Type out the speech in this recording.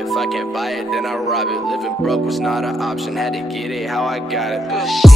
If I can't buy it, then I rob it. Living broke was not an option. Had to get it how I got it.